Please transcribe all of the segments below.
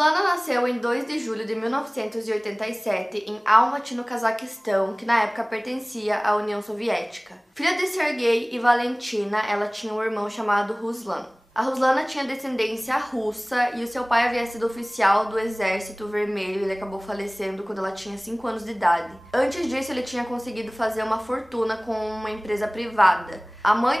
Ruslana nasceu em 2 de julho de 1987 em Almaty, no Cazaquistão, que na época pertencia à União Soviética. Filha de Sergei e Valentina, ela tinha um irmão chamado Ruslan. A Ruslana tinha descendência russa e o seu pai havia sido oficial do Exército Vermelho e ele acabou falecendo quando ela tinha 5 anos de idade. Antes disso, ele tinha conseguido fazer uma fortuna com uma empresa privada. A mãe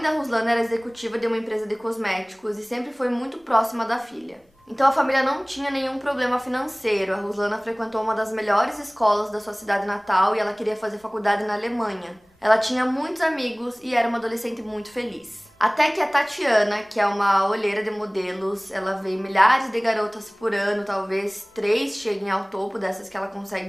da Ruslana era executiva de uma empresa de cosméticos e sempre foi muito próxima da filha. Então a família não tinha nenhum problema financeiro. A Ruslana frequentou uma das melhores escolas da sua cidade natal e ela queria fazer faculdade na Alemanha. Ela tinha muitos amigos e era uma adolescente muito feliz. Até que a Tatiana, que é uma olheira de modelos, ela vê milhares de garotas por ano, talvez três cheguem ao topo dessas que ela consegue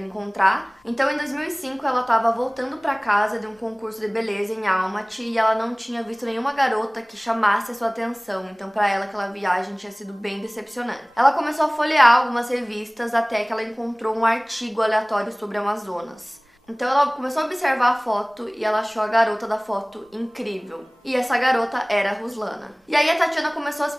encontrar. Então, em 2005, ela estava voltando para casa de um concurso de beleza em Almaty e ela não tinha visto nenhuma garota que chamasse a sua atenção. Então, para ela, aquela viagem tinha sido bem decepcionante. Ela começou a folhear algumas revistas até que ela encontrou um artigo aleatório sobre Amazonas. Então ela começou a observar a foto e ela achou a garota da foto incrível. E essa garota era a Ruslana. E aí a Tatiana começou a se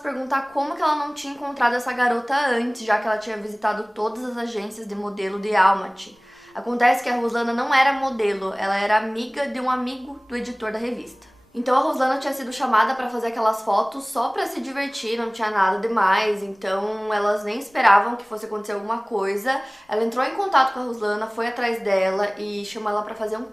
perguntar como que ela não tinha encontrado essa garota antes, já que ela tinha visitado todas as agências de modelo de Almaty. Acontece que a Ruslana não era modelo, ela era amiga de um amigo do editor da revista. Então a Rosana tinha sido chamada para fazer aquelas fotos só para se divertir, não tinha nada demais, então elas nem esperavam que fosse acontecer alguma coisa. Ela entrou em contato com a Roslana, foi atrás dela e chamou ela para fazer um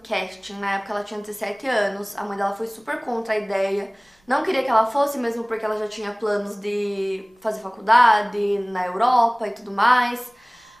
casting. Na época ela tinha 17 anos, a mãe dela foi super contra a ideia. Não queria que ela fosse, mesmo porque ela já tinha planos de fazer faculdade na Europa e tudo mais.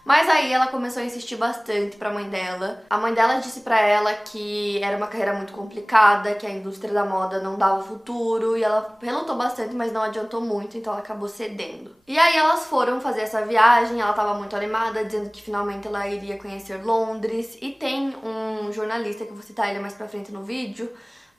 Mas aí ela começou a insistir bastante para a mãe dela. A mãe dela disse para ela que era uma carreira muito complicada, que a indústria da moda não dava futuro e ela relutou bastante, mas não adiantou muito, então ela acabou cedendo. E aí elas foram fazer essa viagem, ela estava muito animada, dizendo que finalmente ela iria conhecer Londres. E tem um jornalista que eu vou citar ele mais pra frente no vídeo,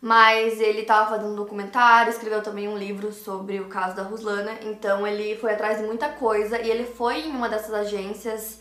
mas ele estava fazendo um documentário, escreveu também um livro sobre o caso da Ruslana, então ele foi atrás de muita coisa e ele foi em uma dessas agências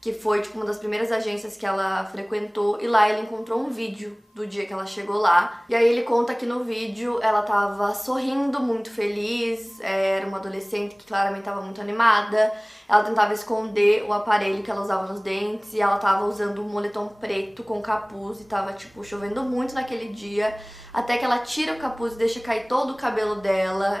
que foi tipo uma das primeiras agências que ela frequentou e lá ele encontrou um vídeo do dia que ela chegou lá. E aí ele conta que no vídeo ela tava sorrindo, muito feliz, é, era uma adolescente que claramente tava muito animada. Ela tentava esconder o aparelho que ela usava nos dentes e ela tava usando um moletom preto com capuz e tava tipo chovendo muito naquele dia. Até que ela tira o capuz e deixa cair todo o cabelo dela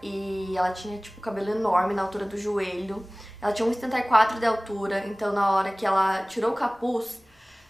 e ela tinha tipo cabelo enorme na altura do joelho. Ela tinha 1,74 de altura, então na hora que ela tirou o capuz,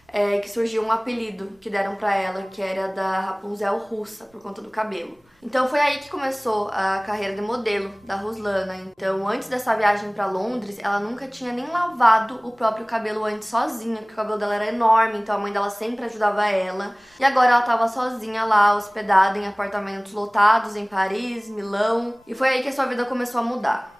é, que surgiu um apelido que deram para ela, que era da Rapunzel russa, por conta do cabelo. Então foi aí que começou a carreira de modelo da Ruslana. Então, antes dessa viagem para Londres, ela nunca tinha nem lavado o próprio cabelo antes sozinha, porque o cabelo dela era enorme, então a mãe dela sempre ajudava ela. E agora ela estava sozinha lá, hospedada em apartamentos lotados em Paris, Milão, e foi aí que a sua vida começou a mudar.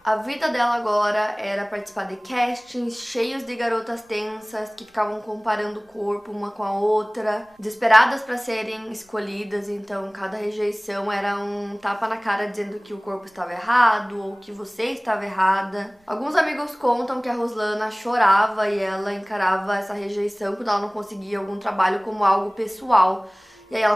A vida dela agora era participar de castings cheios de garotas tensas que ficavam comparando o corpo uma com a outra, desesperadas para serem escolhidas, então cada rejeição era um tapa na cara dizendo que o corpo estava errado ou que você estava errada. Alguns amigos contam que a Roslana chorava e ela encarava essa rejeição quando ela não conseguia algum trabalho como algo pessoal. E aí ela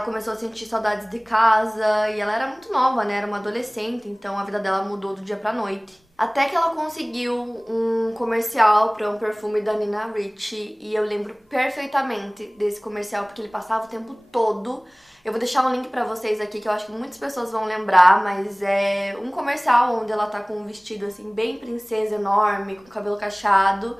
começou a sentir saudades de casa e ela era muito nova, né? Era uma adolescente, então a vida dela mudou do dia pra noite. Até que ela conseguiu um comercial para um perfume da Nina Ricci e eu lembro perfeitamente desse comercial porque ele passava o tempo todo. Eu vou deixar um link para vocês aqui que eu acho que muitas pessoas vão lembrar, mas é um comercial onde ela tá com um vestido assim bem princesa enorme, com cabelo cacheado.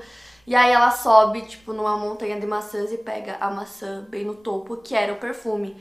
E aí ela sobe, tipo, numa montanha de maçãs e pega a maçã bem no topo, que era o perfume.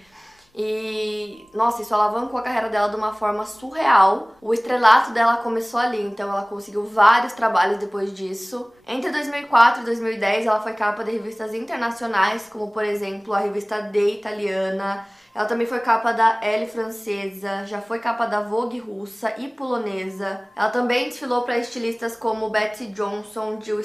E, nossa, isso alavancou a carreira dela de uma forma surreal. O estrelato dela começou ali, então ela conseguiu vários trabalhos depois disso. Entre 2004 e 2010, ela foi capa de revistas internacionais, como por exemplo a revista D italiana, Ela também foi capa da Elle francesa, já foi capa da Vogue russa e polonesa. Ela também desfilou para estilistas como Betsy Johnson, Jill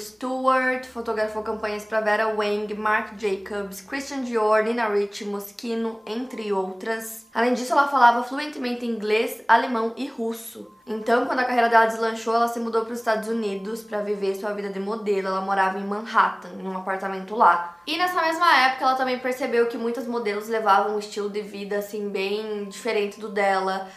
Stewart, fotografou campanhas para Vera Wang, Marc Jacobs, Christian Dior, Nina Ricci, Moschino, entre outras. Além disso, ela falava fluentemente inglês, alemão e russo. Então, quando a carreira dela deslanchou, ela se mudou para os Estados Unidos para viver sua vida de modelo. Ela morava em Manhattan, em um apartamento lá. E nessa mesma época, ela também percebeu que muitas modelos levavam um estilo de vida assim bem diferente do dela.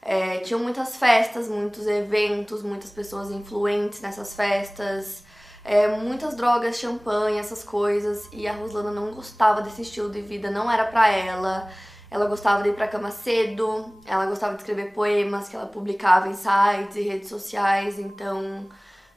É, tinham muitas festas, muitos eventos, muitas pessoas influentes nessas festas, é, muitas drogas, champanhe, essas coisas. E a Ruslana não gostava desse estilo de vida, não era para ela. Ela gostava de ir pra cama cedo, ela gostava de escrever poemas que ela publicava em sites e redes sociais, então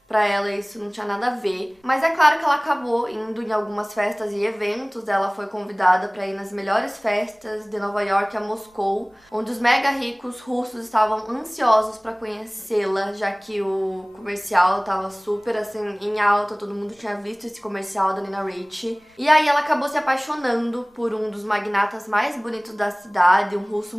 para ela isso não tinha nada a ver. Mas é claro que ela acabou indo em algumas festas e eventos. Ela foi convidada para ir nas melhores festas de Nova York a Moscou, onde os mega ricos russos estavam ansiosos para conhecê-la, já que o comercial estava super assim em alta, todo mundo tinha visto esse comercial da Nina Ricci. E aí ela acabou se apaixonando por um dos magnatas mais bonitos da cidade, um russo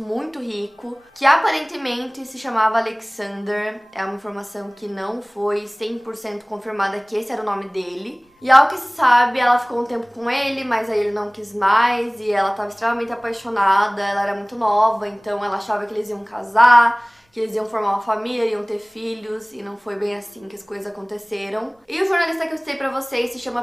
muito rico, que aparentemente se chamava Alexander. É uma informação que não foi 100 100% confirmada que esse era o nome dele. E ao que se sabe, ela ficou um tempo com ele, mas aí ele não quis mais e ela estava extremamente apaixonada. Ela era muito nova, então ela achava que eles iam casar, que eles iam formar uma família, iam ter filhos, e não foi bem assim que as coisas aconteceram. E o jornalista que eu citei pra vocês se chama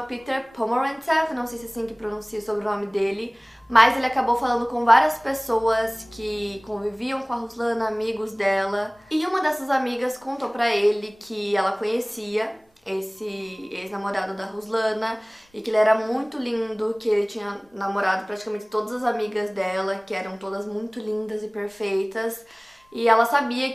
Peter Pomerantsev, não sei se é assim que pronuncia sobre o nome dele, mas ele acabou falando com várias pessoas que conviviam com a Ruslana, amigos dela. E uma dessas amigas contou para ele que ela conhecia esse ex-namorado da Ruslana e que ele era muito lindo, que ele tinha namorado praticamente todas as amigas dela, que eram todas muito lindas e perfeitas. E ela sabia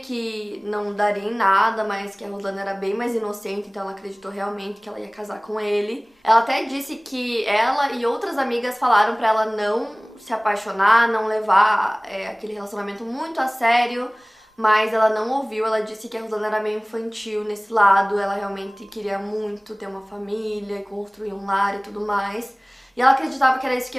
que não daria em nada, mas que a Roslana era bem mais inocente, então ela acreditou realmente que ela ia casar com ele. Ela até disse que ela e outras amigas falaram para ela não se apaixonar, não levar é, aquele relacionamento muito a sério, mas ela não ouviu. Ela disse que a Roslana era meio infantil nesse lado, ela realmente queria muito ter uma família, construir um lar e tudo mais. E ela acreditava que era isso que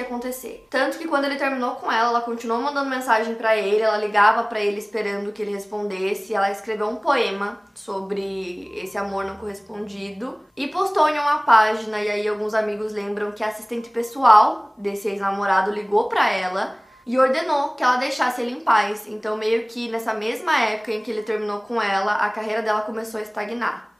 ia acontecer. Tanto que quando ele terminou com ela, ela continuou mandando mensagem para ele, ela ligava para ele esperando que ele respondesse. Ela escreveu um poema sobre esse amor não correspondido e postou em uma página. E aí alguns amigos lembram que a assistente pessoal desse ex-namorado ligou para ela e ordenou que ela deixasse ele em paz. Então, meio que nessa mesma época em que ele terminou com ela, a carreira dela começou a estagnar.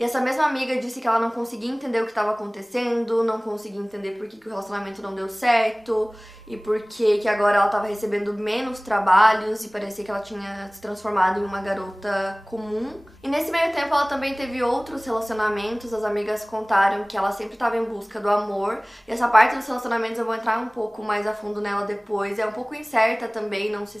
E essa mesma amiga disse que ela não conseguia entender o que estava acontecendo, não conseguia entender por que, que o relacionamento não deu certo e por que, que agora ela estava recebendo menos trabalhos e parecia que ela tinha se transformado em uma garota comum. E nesse meio tempo ela também teve outros relacionamentos, as amigas contaram que ela sempre estava em busca do amor. E essa parte dos relacionamentos eu vou entrar um pouco mais a fundo nela depois. É um pouco incerta também, não se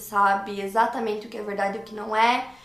sabe exatamente o que é verdade e o que não é.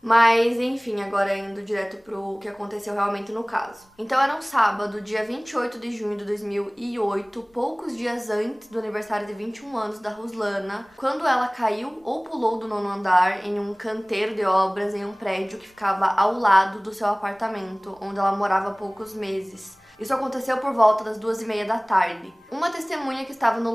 Mas enfim, agora indo direto pro que aconteceu realmente no caso. Então era um sábado, dia 28 de junho de 2008, poucos dias antes do aniversário de 21 anos da Ruslana, quando ela caiu ou pulou do nono andar em um canteiro de obras em um prédio que ficava ao lado do seu apartamento, onde ela morava há poucos meses. Isso aconteceu por volta das duas e meia da tarde. Uma testemunha que estava no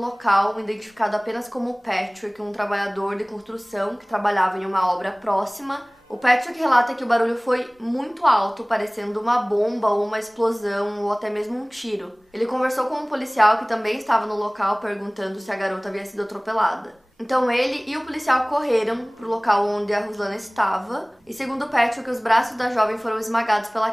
local, identificado apenas como Patrick, um trabalhador de construção que trabalhava em uma obra próxima, o Patrick relata que o barulho foi muito alto, parecendo uma bomba ou uma explosão ou até mesmo um tiro. Ele conversou com um policial que também estava no local perguntando se a garota havia sido atropelada. Então ele e o policial correram para o local onde a Ruslana estava, e segundo Patrick, os braços da jovem foram esmagados pela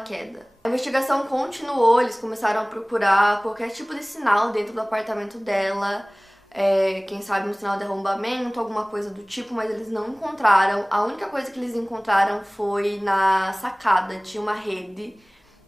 queda. A investigação continuou, eles começaram a procurar qualquer tipo de sinal dentro do apartamento dela, é, quem sabe um sinal de arrombamento, alguma coisa do tipo, mas eles não encontraram. A única coisa que eles encontraram foi na sacada, tinha uma rede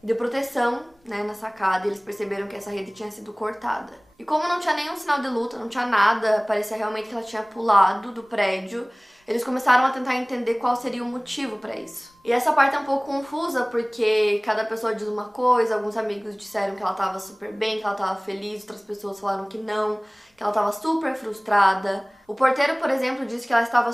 de proteção né, na sacada e eles perceberam que essa rede tinha sido cortada. E como não tinha nenhum sinal de luta, não tinha nada, parecia realmente que ela tinha pulado do prédio, eles começaram a tentar entender qual seria o motivo para isso. E essa parte é um pouco confusa porque cada pessoa diz uma coisa, alguns amigos disseram que ela estava super bem, que ela estava feliz, outras pessoas falaram que não, que ela estava super frustrada. O porteiro, por exemplo, disse que ela estava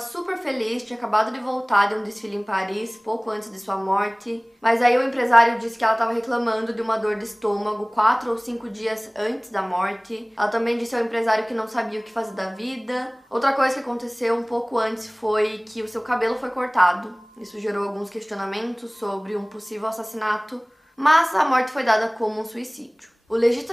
super feliz, tinha acabado de voltar de um desfile em Paris, pouco antes de sua morte. Mas aí o empresário disse que ela estava reclamando de uma dor de estômago quatro ou cinco dias antes da morte. Ela também disse ao empresário que não sabia o que fazer da vida. Outra coisa que aconteceu um pouco antes foi que o seu cabelo foi cortado. Isso gerou alguns questionamentos sobre um possível assassinato, mas a morte foi dada como um suicídio. O legista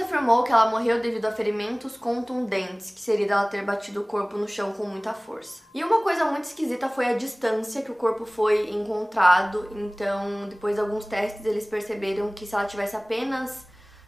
afirmou que ela morreu devido a ferimentos contundentes, que seria dela ter batido o corpo no chão com muita força. E uma coisa muito esquisita foi a distância que o corpo foi encontrado. Então, depois de alguns testes, eles perceberam que se ela tivesse apenas,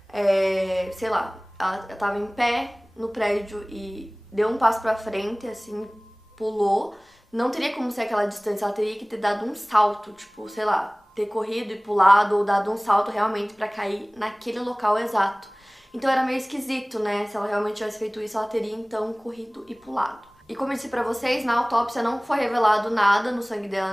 é, sei lá, ela estava em pé no prédio e deu um passo para frente, assim, pulou, não teria como ser aquela distância, ela teria que ter dado um salto, tipo, sei lá, ter corrido e pulado ou dado um salto realmente para cair naquele local exato. Então era meio esquisito, né? Se ela realmente tivesse feito isso, ela teria então corrido e pulado. E como eu disse pra vocês, na autópsia não foi revelado nada no sangue dela,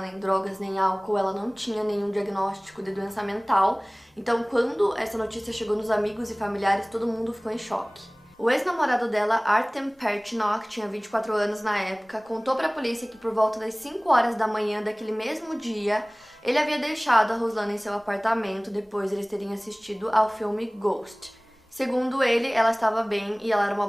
nem drogas, nem álcool, ela não tinha nenhum diagnóstico de doença mental. Então, quando essa notícia chegou nos amigos e familiares, todo mundo ficou em choque. O ex-namorado dela, Artem Perchnok, tinha 24 anos na época, contou para a polícia que por volta das 5 horas da manhã daquele mesmo dia, ele havia deixado a Roslana em seu apartamento depois de eles terem assistido ao filme Ghost. Segundo ele, ela estava bem e ela era uma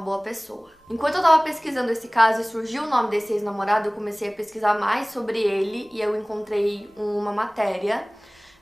boa pessoa. Enquanto eu estava pesquisando esse caso e surgiu o nome desse ex-namorado, eu comecei a pesquisar mais sobre ele e eu encontrei uma matéria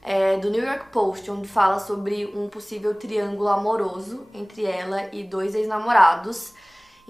é, do New York Post, onde fala sobre um possível triângulo amoroso entre ela e dois ex-namorados.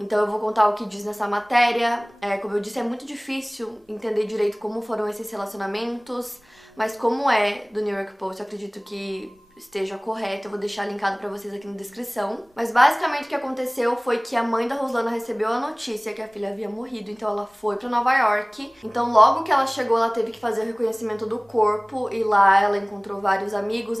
Então eu vou contar o que diz nessa matéria. É, como eu disse, é muito difícil entender direito como foram esses relacionamentos, mas como é do New York Post, acredito que esteja correto, eu vou deixar linkado para vocês aqui na descrição. Mas basicamente o que aconteceu foi que a mãe da Roslana recebeu a notícia que a filha havia morrido, então ela foi para Nova York. Então logo que ela chegou, ela teve que fazer o reconhecimento do corpo e lá ela encontrou vários amigos,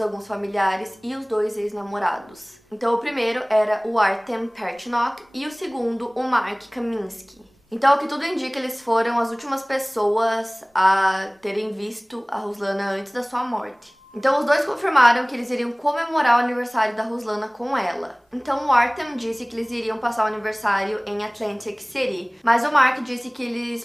alguns familiares e os dois ex-namorados. Então o primeiro era o Artem Perchnok e o segundo o Mark Kaminsky. Então, o que tudo indica, eles foram as últimas pessoas a terem visto a Ruslana antes da sua morte. Então os dois confirmaram que eles iriam comemorar o aniversário da Ruslana com ela. Então o Artem disse que eles iriam passar o aniversário em Atlantic City, mas o Mark disse que eles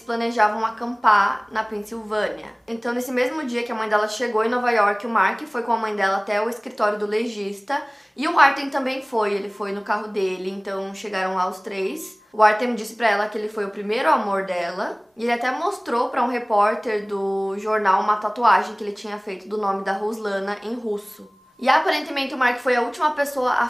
planejavam acampar na Pensilvânia. Então nesse mesmo dia que a mãe dela chegou em Nova York, o Mark foi com a mãe dela até o escritório do legista e o Artem também foi, ele foi no carro dele, então chegaram lá os três. O Artem disse para ela que ele foi o primeiro amor dela, e ele até mostrou para um repórter do jornal uma tatuagem que ele tinha feito do nome da Ruslana em russo. E aparentemente o Mark foi a última pessoa a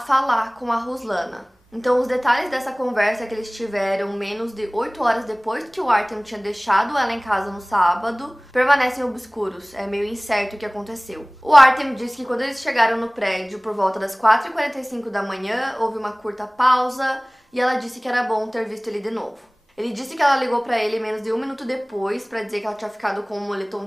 falar com a Ruslana. Então, os detalhes dessa conversa que eles tiveram menos de 8 horas depois que o Artem tinha deixado ela em casa no sábado permanecem obscuros. É meio incerto o que aconteceu. O Artem disse que quando eles chegaram no prédio por volta das 4h45 da manhã, houve uma curta pausa e ela disse que era bom ter visto ele de novo. Ele disse que ela ligou para ele menos de um minuto depois para dizer que ela tinha ficado com o moletom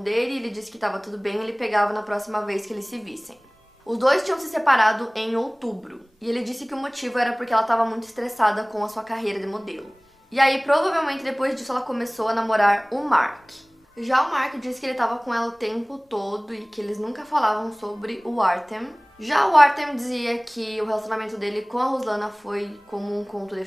dele e ele disse que estava tudo bem e ele pegava na próxima vez que eles se vissem. Os dois tinham se separado em outubro e ele disse que o motivo era porque ela estava muito estressada com a sua carreira de modelo. E aí, provavelmente depois disso, ela começou a namorar o Mark. Já o Mark disse que ele estava com ela o tempo todo e que eles nunca falavam sobre o Artem, já o Artem dizia que o relacionamento dele com a Ruslana foi como um conto de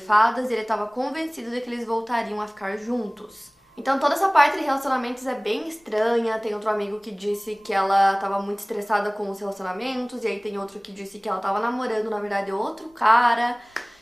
fadas e ele estava convencido de que eles voltariam a ficar juntos. Então toda essa parte de relacionamentos é bem estranha. Tem outro amigo que disse que ela estava muito estressada com os relacionamentos, e aí tem outro que disse que ela estava namorando, na verdade, outro cara.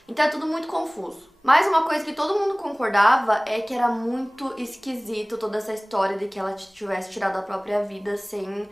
Então é tudo muito confuso. Mas uma coisa que todo mundo concordava é que era muito esquisito toda essa história de que ela tivesse tirado a própria vida sem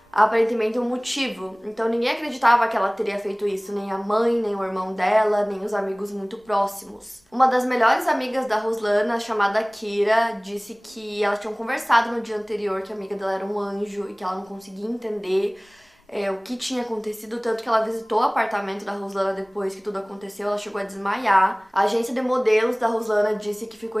aparentemente um motivo. Então ninguém acreditava que ela teria feito isso, nem a mãe, nem o irmão dela, nem os amigos muito próximos. Uma das melhores amigas da Roslana, chamada Kira, disse que elas tinham conversado no dia anterior que a amiga dela era um anjo e que ela não conseguia entender é, o que tinha acontecido, tanto que ela visitou o apartamento da Roslana depois que tudo aconteceu, ela chegou a desmaiar. A agência de modelos da Roslana disse que ficou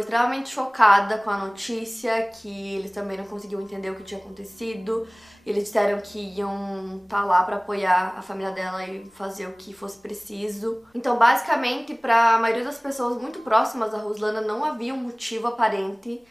extremamente chocada com a notícia, que eles também não conseguiam entender o que tinha acontecido. Eles disseram que iam estar tá lá para apoiar a família dela e fazer o que fosse preciso. Então, basicamente, para a maioria das pessoas muito próximas da Roslana, não havia um motivo aparente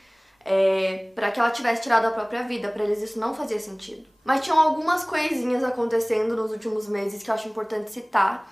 é, para que ela tivesse tirado a própria vida. Para eles isso não fazia sentido. Mas tinham algumas coisinhas acontecendo nos últimos meses que eu acho importante citar.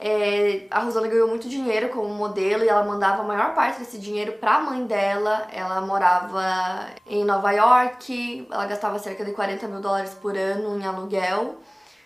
É, a Rosana ganhou muito dinheiro como modelo e ela mandava a maior parte desse dinheiro para a mãe dela. Ela morava em Nova York, ela gastava cerca de 40 mil dólares por ano em aluguel.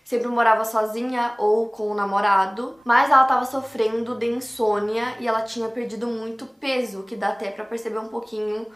sempre morava sozinha ou com o namorado, mas ela estava sofrendo de insônia e ela tinha perdido muito peso, que dá até para perceber um pouquinho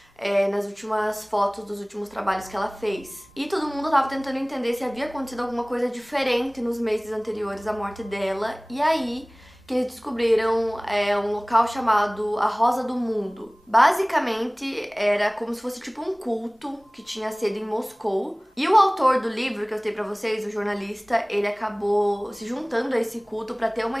é, nas últimas fotos dos últimos trabalhos que ela fez. E todo mundo estava tentando entender se havia acontecido alguma coisa diferente nos meses anteriores à morte dela, e aí que eles descobriram é, um local chamado a Rosa do Mundo. Basicamente era como se fosse tipo um culto que tinha sede em Moscou. E o autor do livro que eu citei para vocês, o jornalista, ele acabou se juntando a esse culto para ter uma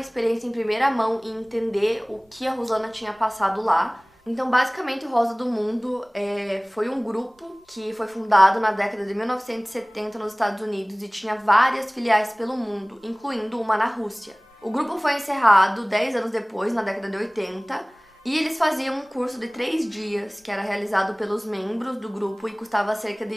experiência em primeira mão e entender o que a Rosana tinha passado lá. Então, basicamente, Rosa do Mundo é, foi um grupo que foi fundado na década de 1970 nos Estados Unidos e tinha várias filiais pelo mundo, incluindo uma na Rússia. O grupo foi encerrado 10 anos depois, na década de 80, e eles faziam um curso de 3 dias, que era realizado pelos membros do grupo e custava cerca de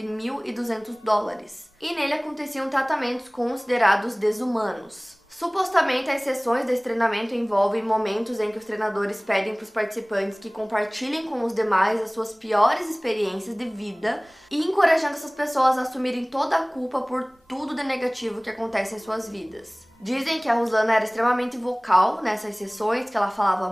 1.200 dólares. E nele aconteciam tratamentos considerados desumanos. Supostamente, as sessões desse treinamento envolvem momentos em que os treinadores pedem para os participantes que compartilhem com os demais as suas piores experiências de vida e encorajando essas pessoas a assumirem toda a culpa por tudo de negativo que acontece em suas vidas. Dizem que a Ruslana era extremamente vocal nessas sessões, que ela falava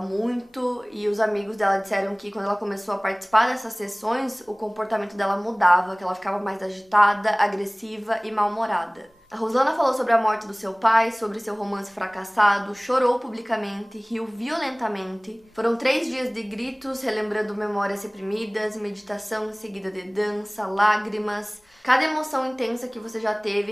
muito, e os amigos dela disseram que quando ela começou a participar dessas sessões, o comportamento dela mudava, que ela ficava mais agitada, agressiva e mal-humorada. A Rosana falou sobre a morte do seu pai, sobre seu romance fracassado, chorou publicamente, riu violentamente. Foram três dias de gritos, relembrando memórias reprimidas, meditação seguida de dança, lágrimas. Cada emoção intensa que você já teve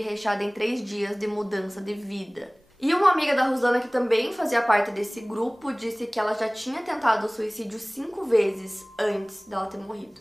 recheada em três dias de mudança de vida. E uma amiga da Rosana, que também fazia parte desse grupo, disse que ela já tinha tentado o suicídio cinco vezes antes dela ter morrido.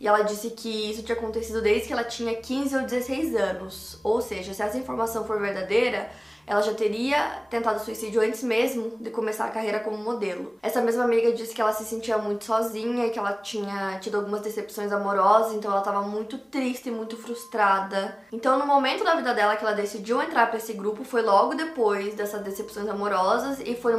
E ela disse que isso tinha acontecido desde que ela tinha 15 ou 16 anos. Ou seja, se essa informação for verdadeira, ela já teria tentado suicídio antes mesmo de começar a carreira como modelo. Essa mesma amiga disse que ela se sentia muito sozinha que ela tinha tido algumas decepções amorosas, então ela estava muito triste e muito frustrada. Então, no momento da vida dela que ela decidiu entrar para esse grupo foi logo depois dessas decepções amorosas e foi no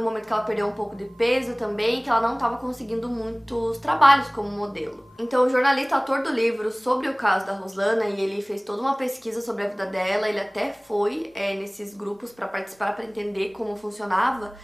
momento que ela perdeu um pouco de peso também, que ela não estava conseguindo muitos trabalhos como modelo. Então, o jornalista autor do livro sobre o caso da Roslana, e ele fez toda uma pesquisa sobre a vida dela, ele até foi é, nesses grupos para participar, para entender como funcionava.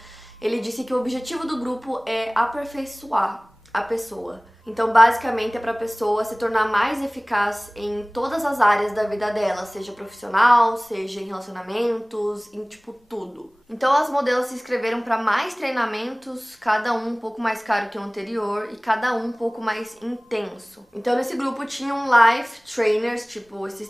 Ele disse que o objetivo do grupo é aperfeiçoar a pessoa. Então, basicamente, é para a pessoa se tornar mais eficaz em todas as áreas da vida dela, seja profissional, seja em relacionamentos, em tipo tudo. Então, as modelos se inscreveram para mais treinamentos, cada um um pouco mais caro que o anterior e cada um um pouco mais intenso. Então, nesse grupo tinham life trainers, tipo esses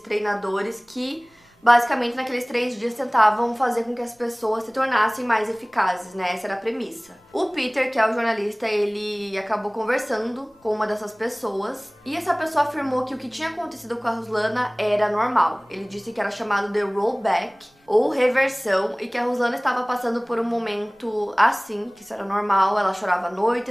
treinadores que basicamente naqueles três dias tentavam fazer com que as pessoas se tornassem mais eficazes, né? Essa era a premissa. O Peter, que é o jornalista, ele acabou conversando com uma dessas pessoas e essa pessoa afirmou que o que tinha acontecido com a Ruslana era normal. Ele disse que era chamado de rollback ou reversão e que a Rosana estava passando por um momento assim, que isso era normal, ela chorava à noite,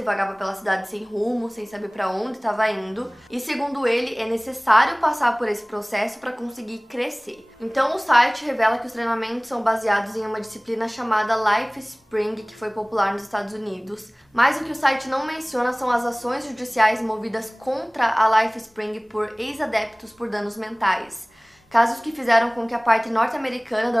vagava pela cidade sem rumo, sem saber para onde estava indo. E segundo ele, é necessário passar por esse processo para conseguir crescer. Então o site revela que os treinamentos são baseados em uma disciplina chamada Life Spring, que foi popular nos Estados Unidos. Mas o que o site não menciona são as ações judiciais movidas contra a Life Spring por ex-adeptos por danos mentais casos que fizeram com que a parte norte-americana da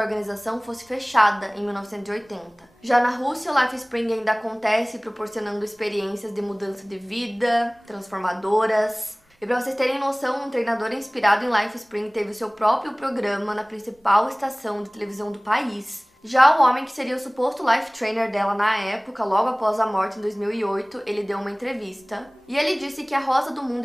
organização fosse fechada em 1980. Já na Rússia, o Life Spring ainda acontece, proporcionando experiências de mudança de vida, transformadoras. E para vocês terem noção, um treinador inspirado em Life Spring teve seu próprio programa na principal estação de televisão do país. Já o homem que seria o suposto life trainer dela na época, logo após a morte em 2008, ele deu uma entrevista e ele disse que a Rosa do Mundo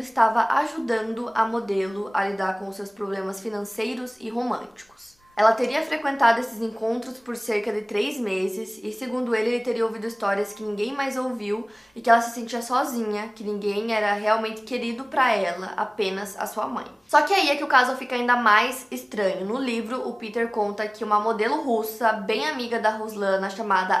estava ajudando a modelo a lidar com seus problemas financeiros e românticos. Ela teria frequentado esses encontros por cerca de três meses e, segundo ele, ele teria ouvido histórias que ninguém mais ouviu e que ela se sentia sozinha, que ninguém era realmente querido para ela, apenas a sua mãe. Só que aí é que o caso fica ainda mais estranho. No livro, o Peter conta que uma modelo russa, bem amiga da Ruslana, chamada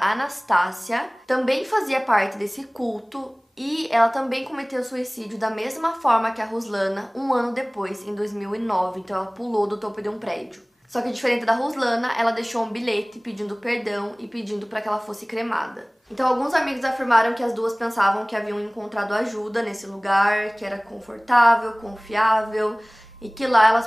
Anastasia, também fazia parte desse culto e ela também cometeu suicídio da mesma forma que a Ruslana um ano depois, em 2009. Então ela pulou do topo de um prédio. Só que diferente da Ruslana, ela deixou um bilhete pedindo perdão e pedindo para que ela fosse cremada. Então, alguns amigos afirmaram que as duas pensavam que haviam encontrado ajuda nesse lugar, que era confortável, confiável, e que lá elas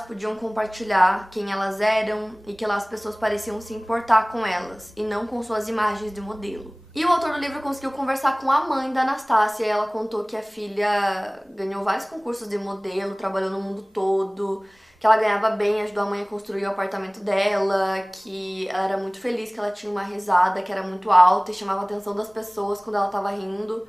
podiam compartilhar quem elas eram e que lá as pessoas pareciam se importar com elas e não com suas imagens de modelo. E o autor do livro conseguiu conversar com a mãe da Anastácia e ela contou que a filha ganhou vários concursos de modelo, trabalhou no mundo todo, que ela ganhava bem, ajudou a mãe a construir o apartamento dela, que ela era muito feliz, que ela tinha uma risada que era muito alta e chamava a atenção das pessoas quando ela tava rindo,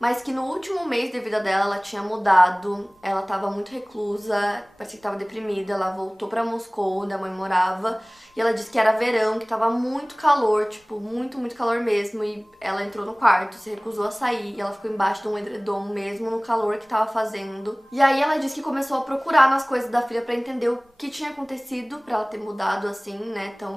mas que no último mês de vida dela ela tinha mudado, ela tava muito reclusa, parecia que tava deprimida, ela voltou para Moscou, onde a mãe morava, e ela disse que era verão, que tava muito calor, tipo, muito, muito calor mesmo, e ela entrou no quarto, se recusou a sair, e ela ficou embaixo de um edredom mesmo no calor que tava fazendo. E aí ela disse que começou a procurar nas coisas da filha para entender o que tinha acontecido para ela ter mudado assim, né, tão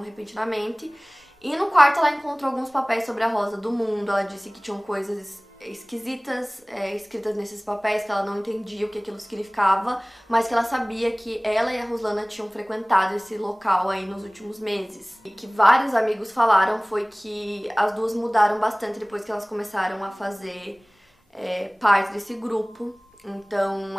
repentinamente. E no quarto ela encontrou alguns papéis sobre a Rosa do Mundo. Ela disse que tinham coisas esquisitas é, escritas nesses papéis que ela não entendia o que aquilo significava, mas que ela sabia que ela e a Ruslana tinham frequentado esse local aí nos últimos meses. E que vários amigos falaram foi que as duas mudaram bastante depois que elas começaram a fazer é, parte desse grupo. Então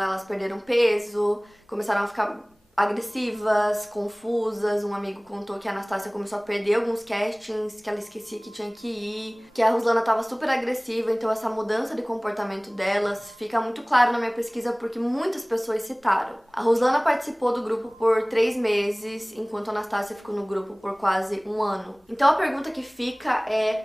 elas perderam peso, começaram a ficar agressivas, confusas. Um amigo contou que a Anastácia começou a perder alguns castings, que ela esquecia que tinha que ir, que a Ruslana estava super agressiva, então essa mudança de comportamento delas fica muito claro na minha pesquisa porque muitas pessoas citaram. A Ruslana participou do grupo por três meses, enquanto a Anastácia ficou no grupo por quase um ano. Então a pergunta que fica é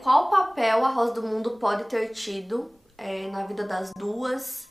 qual papel a Rosa do Mundo pode ter tido é, na vida das duas?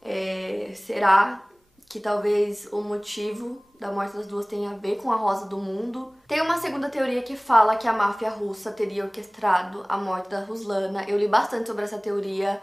É, será que talvez o motivo da morte das duas tenha a ver com a Rosa do Mundo. Tem uma segunda teoria que fala que a máfia russa teria orquestrado a morte da Ruslana. Eu li bastante sobre essa teoria.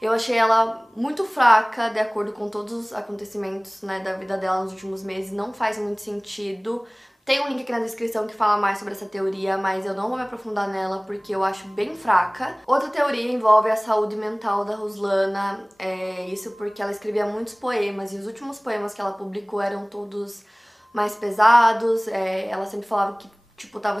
Eu achei ela muito fraca, de acordo com todos os acontecimentos né, da vida dela nos últimos meses. Não faz muito sentido. Tem um link aqui na descrição que fala mais sobre essa teoria, mas eu não vou me aprofundar nela porque eu acho bem fraca. Outra teoria envolve a saúde mental da Ruslana, é, isso porque ela escrevia muitos poemas e os últimos poemas que ela publicou eram todos mais pesados. É, ela sempre falava que tipo, tava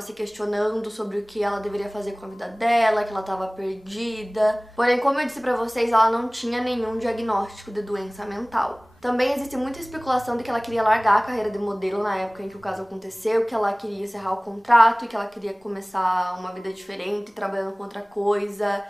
se questionando sobre o que ela deveria fazer com a vida dela, que ela tava perdida. Porém, como eu disse para vocês, ela não tinha nenhum diagnóstico de doença mental. Também existe muita especulação de que ela queria largar a carreira de modelo na época em que o caso aconteceu, que ela queria encerrar o contrato e que ela queria começar uma vida diferente, trabalhando com outra coisa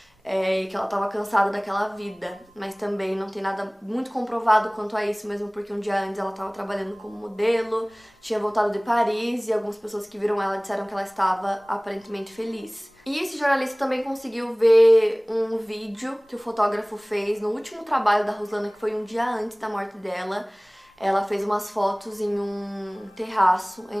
é, e que ela estava cansada daquela vida. Mas também não tem nada muito comprovado quanto a isso, mesmo porque um dia antes ela estava trabalhando como modelo, tinha voltado de Paris e algumas pessoas que viram ela disseram que ela estava aparentemente feliz. E esse jornalista também conseguiu ver um vídeo que o fotógrafo fez no último trabalho da Roslana, que foi um dia antes da morte dela. Ela fez umas fotos em um terraço em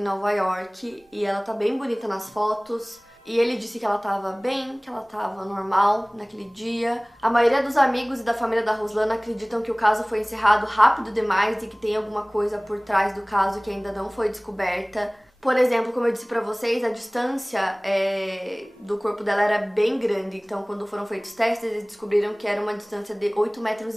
Nova York e ela tá bem bonita nas fotos. E ele disse que ela estava bem, que ela estava normal naquele dia. A maioria dos amigos e da família da Roslana acreditam que o caso foi encerrado rápido demais e que tem alguma coisa por trás do caso que ainda não foi descoberta. Por exemplo, como eu disse para vocês, a distância é, do corpo dela era bem grande. Então, quando foram feitos testes, eles descobriram que era uma distância de 8 metros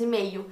e meio.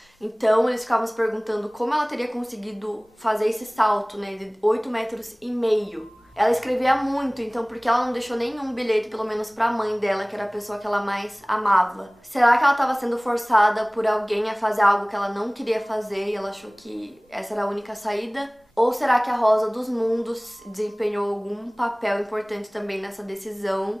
Então, eles ficavam se perguntando como ela teria conseguido fazer esse salto, né, de 8 metros e meio. Ela escrevia muito, então por que ela não deixou nenhum bilhete, pelo menos para a mãe dela, que era a pessoa que ela mais amava? Será que ela estava sendo forçada por alguém a fazer algo que ela não queria fazer e ela achou que essa era a única saída? Ou será que a Rosa dos Mundos desempenhou algum papel importante também nessa decisão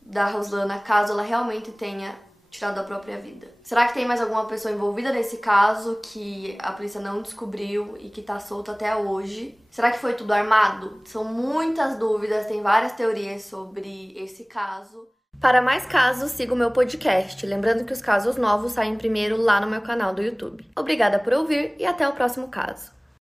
da Roslana, caso ela realmente tenha tirado a própria vida. Será que tem mais alguma pessoa envolvida nesse caso que a polícia não descobriu e que tá solta até hoje? Será que foi tudo armado? São muitas dúvidas, tem várias teorias sobre esse caso. Para mais casos, siga o meu podcast. Lembrando que os casos novos saem primeiro lá no meu canal do YouTube. Obrigada por ouvir e até o próximo caso.